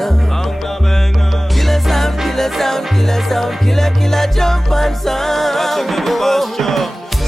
Killer sound, killer sound, killer sound, killer, killer jump and sound.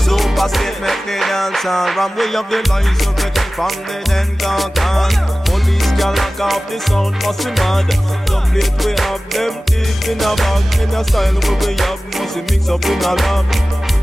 Super state make the dance and ram. Way of the lines get it from the then can. Police can lock off the sound must be mad. The plate we have them deep in a bag. In a style where we have must be mix up in a lab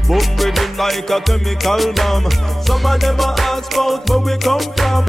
Boom rhythm like a chemical bomb. Some of them a ask about where we come from.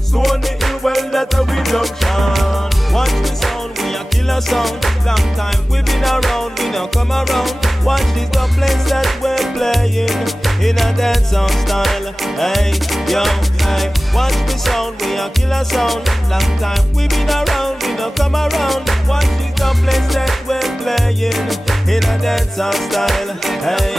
Stony Hill well, that's a reduction. Watch the sound, we a killer sound. Long time we been around, we now come around. Watch these couplings that we're playing in a dance song style. Hey, yo, hey. Watch the sound, we a killer sound. Long time we been around, we now come around. Watch these couplings that we're playing in a dance song style. Hey,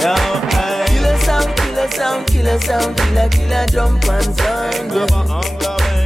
yo, hey. Killer sound, killer sound, killer sound, killer, killer jump and sound.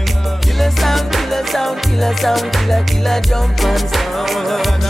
Killer sound, killer sound, killer sound, killer, killer jump and sound.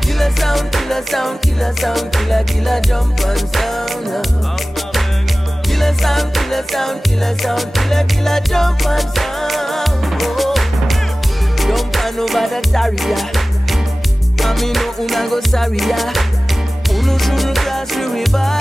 Killer sound, killer sound, killer sound, killer, killer jump and sound. Killer sound, killer sound, killer sound, killer, killer jump and sound. Oh. Jump and over the barrier. I mean, no una go sorry ya. Uno shouldn't cross river.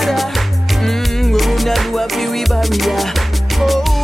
Mmm, we una do a barrier. Oh,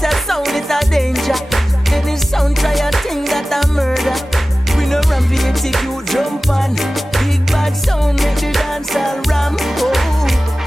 this a sound, it's a danger. Any sound try a thing that a murder. We no for execute, jump on. Big bad sound make the dance all ram. Oh,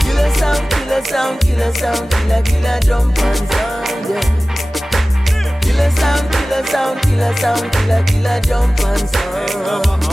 killer sound, killer sound, killer sound, killer, killer jump and sound. Yeah. Killer sound, killer sound, killer sound, killer, killer jump and sound.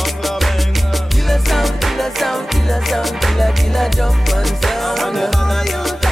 Killer sound, killer sound, killer sound, killer, killer jump and sound.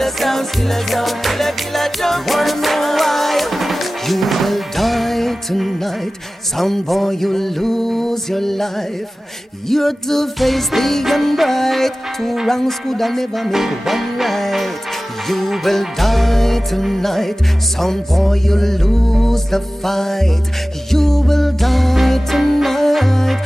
Killer sound, killer sound, killer killer jump and sound. You will die tonight. Some boy, you lose your life. You're to face the unbright. Two wrongs could I never make one right. You will die tonight. Some boy, you lose the fight. You will die tonight.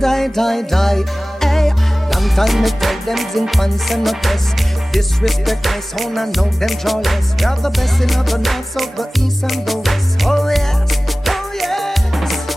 Die, die, die. Hey, long time me tell them zinc pants and not press. Disrespect my sound I know them jawless. We are the best in the north, south, the east and the west. Oh yes, oh yes.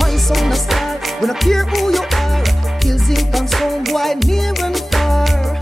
My sound a star. We don't care who you are. Kill zinc and sound boy near and far.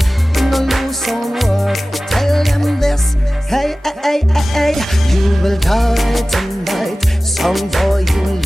No lose on war. Tell them this. Hey, hey, hey, hey, hey. You will die tonight. Some boy, you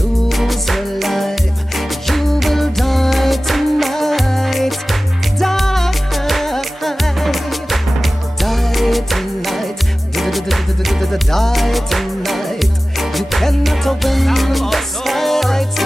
Die tonight. You cannot win this fight.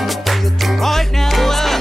Right now, uh,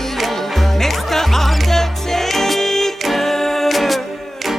Mr. Undertaker,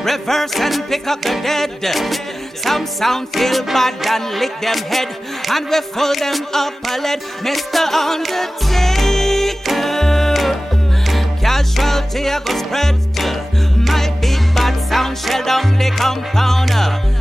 reverse and pick up the dead. Some sound feel bad and lick them head, and we fold them up a lead. Mr. Undertaker, casualty I go spread. My big bad sound shell down the compound.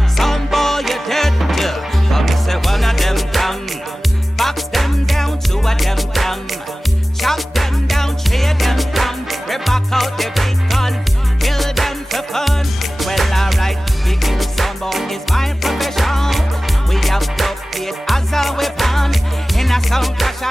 Some boy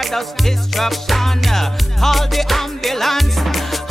does destruction. Call the ambulance.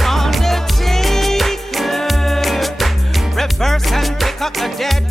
Undertaker, reverse and pick up the dead.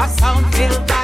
A sound feel bad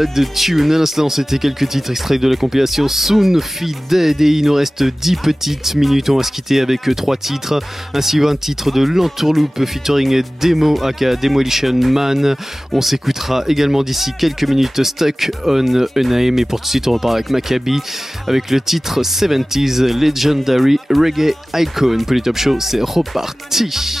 Bad Tune. À l'instant, c'était quelques titres extraits de la compilation Soon Feed Dead. Et il nous reste 10 petites minutes. On va se quitter avec 3 titres. Ainsi, un titre de l'Entourloupe featuring Demo aka Demolition Man. On s'écoutera également d'ici quelques minutes Stuck on a Name. Et pour tout de suite, on repart avec Maccabi avec le titre 70s Legendary Reggae Icon. Pour les top show, c'est reparti.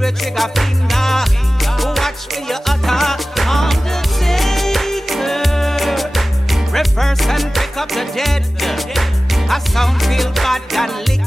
With trigger finger. Watch for your attack. Undertaker. Reverse and pick up the dead. A sound feel bad and lick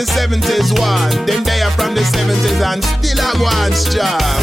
the 70s one. Them they are from the 70s and still a one strong.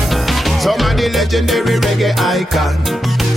Some of the legendary reggae icon,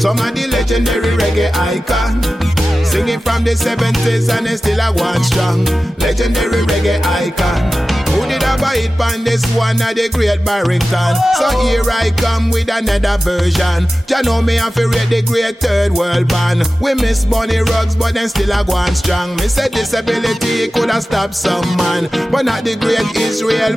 some of the legendary reggae icon. Singing from the 70s and they still a one strong. Legendary reggae icon. Who did have a hit on this one of the great Barrington. So here I come with another version. Ya know me have to the great third world band. We miss Bunny Rugs, but then still a go on strong. Me say disability could have stopped some man, but not the great Israel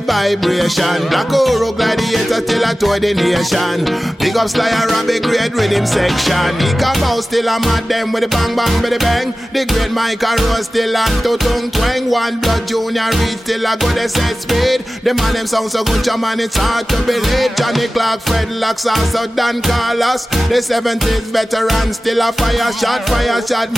vibration. Black Oro gladiator still a toy the nation. Big up Sly and Robbie, great rhythm section. He come out still a mad them with the bang bang with the bang. The great Michael Rose still a to tongue twang. One blood Junior Reid still a go the set speed. The man them sound so good, your man it's hard to believe. Johnny Clarke, Fred Locks, also Don Carlos. The 70s veteran still a fire shot, fire shot.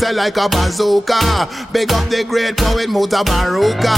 Say like a bazooka. Big up the great poet Mutabaruka.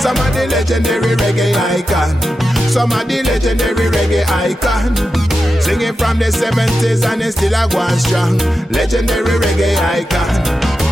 Some of the legendary reggae icon. Some of the legendary reggae icon. Singing from the 70s and it's still a one strong. Legendary reggae icon.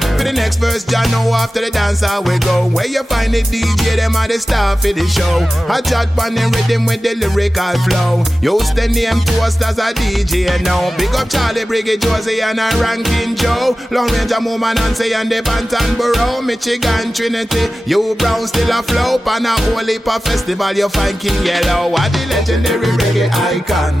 For the next verse, John know after the dance I we go. Where you find the DJ, them are the star for the show. I chat on them rhythm with the lyrical flow. Use the name toast as a DJ now. Big up Charlie Briggy, Josie and a Ranking Joe. Lone Ranger Moman and say and the Bantan Borough. Michigan Trinity, U Brown still a flow. Pan a whole heap of festival, you find King Yellow. What the legendary reggae icon.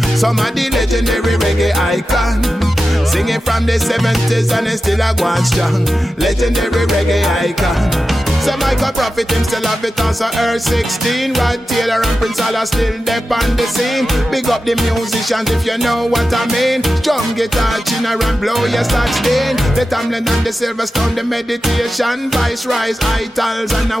Some of the legendary reggae icon. Singing from the 70s and it's still a go strong. Legendary reggae icon. So Michael Prophet him still have it on so Earl 16 Rod Taylor and Prince Alla still dep on the scene. Big up the musicians if you know what I mean. Drum guitar, chinner and blow your saxophone The Tamlin and the Silverstone, the meditation. Viceroys, Itals and a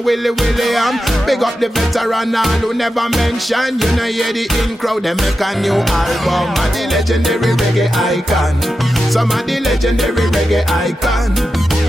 Willie William. Big up the veteran all who never mention. You know hear the in crowd, they make a new album. And the legendary reggae icon Some of the legendary reggae icon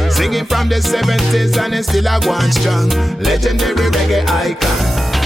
Singing from the 70s and it's still a one strong. Legendary reggae icon.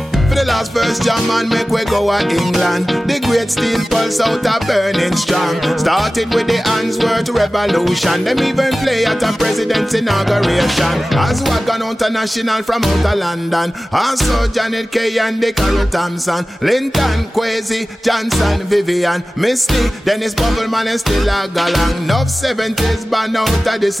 For the last verse, Jam man make we go a England. The great steel pulse out a burning strong. Started with the Handsworth Revolution. Them even play at a president's inauguration. As Wagon International from out of London. Also Janet Kay and the Carroll Thompson. Linton, Kwesi, Johnson, Vivian, Misty, Dennis Bubbleman and still a galang. Enough 70s band out of this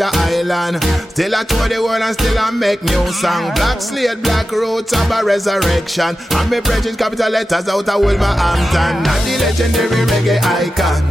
island. Still a tour the world and still a make new song. Black Slate, Black Roots of a resurrection. And me brethren capital letters out of Wolverhampton. And the legendary reggae icon.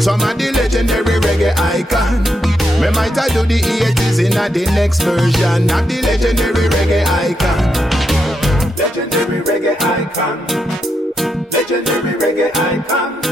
Some of the legendary reggae icon. Me might do the 80s in a the next version of the legendary reggae icon. Legendary reggae icon. Legendary reggae icon.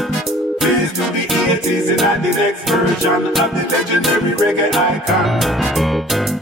Please do the 80s in a the next version of the legendary reggae icon.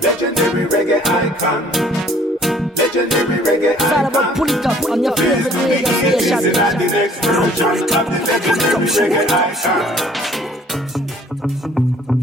Legendary reggae icon. Legendary reggae. All about pull it up on your favorite radio station. the next. Version of the legendary reggae. Icon.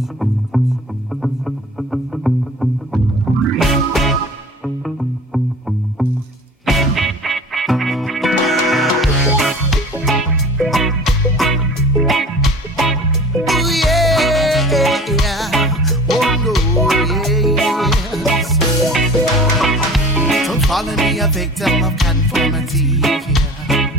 A victim of conformity. Yeah.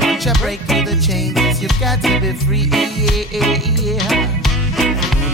Once you break through the chains, you've got to be free. Yeah, yeah.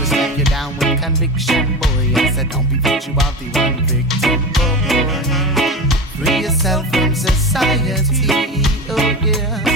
Is like you're down with conviction, boy. I said, don't be victuality, one victim, oh, boy. Free yourself from society. Oh, yeah.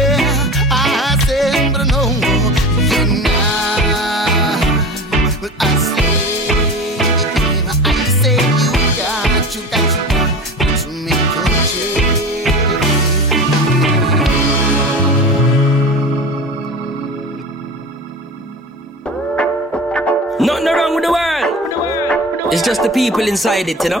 Inside it, you know.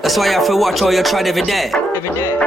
That's why you have to watch how you try every day.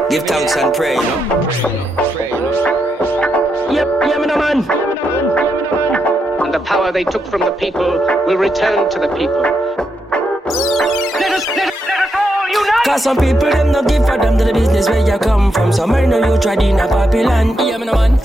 Give thanks and pray, you know. Yep, yeah, man, man. And the power they took from the people will return to the people. Let us, let us, let us all unite. Cause some people them not give for them to the business where you come from. Some I know you tried in a Babylon. Yeah, man, man.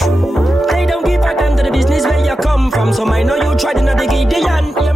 They don't give a damn to the business where you come from. Some I know you tried in a the Gideon. Yeah, man, man.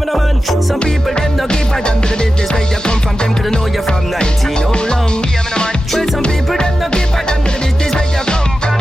Some people them don't give a damn to the business where you come from. Them could know you from 19 oh long. Yeah, man, man. Well, some people them don't give a damn to the business where you come from.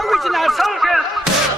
Original soldiers.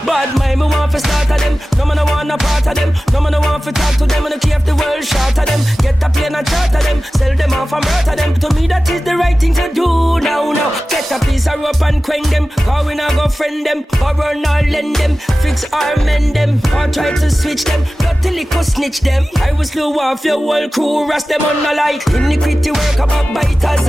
Bad mind, me want to start of them. No man, I want a part of them. No man, I want to talk to them. And care if the world short of them. Get a plane and charter them. Sell them off and murder them. To me, that is the right thing to do now. Now, get a piece of rope and quench them. Or we not go friend them. Or run or lend them. Fix or mend them. Or try to switch them. Not till it could snitch them. I will slew off your whole crew. Rest them on the like. Iniquity work about biters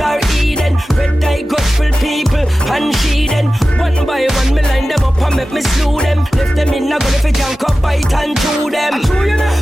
or Eden. Red eye, gutful people. And she then. One by one, me line them up and make me slew them. Left them in a gully for junk up, bite and chew them.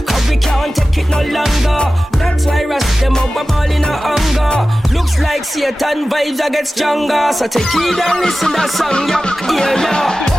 Cause we can't take it no longer. That's why rest them up, I'm all in a hunger. Looks like Satan vibes I get stronger. So take it and listen that song, yeah, yeah, yeah.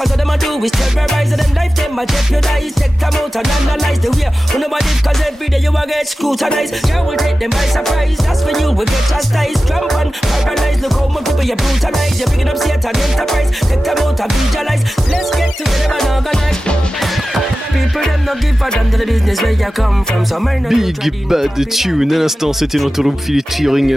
Cause all them a do is terrorize. Them life them a jeopardize. Take them out and analyze the way. When nobody cause every day you a get scrutinized. Girl will take them by surprise. That's when you will get chastised. Cramp and paralyzed. Look how much people you brutalize. You're picking up Satan enterprise. Take them out and visualize. Let's get together and organize. People them not give a damn to the business where you come from. So I know you Big Bad Tune. À l'instant, c'était l'entourloupe featuring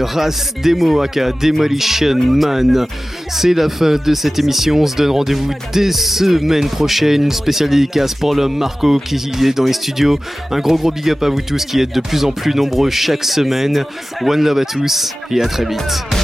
Ras Demo aka Demolition Man. C'est la fin de cette émission. On se donne rendez-vous dès semaine prochaine. Une spéciale dédicace pour l'homme Marco qui est dans les studios. Un gros gros big up à vous tous qui êtes de plus en plus nombreux chaque semaine. One love à tous et à très vite.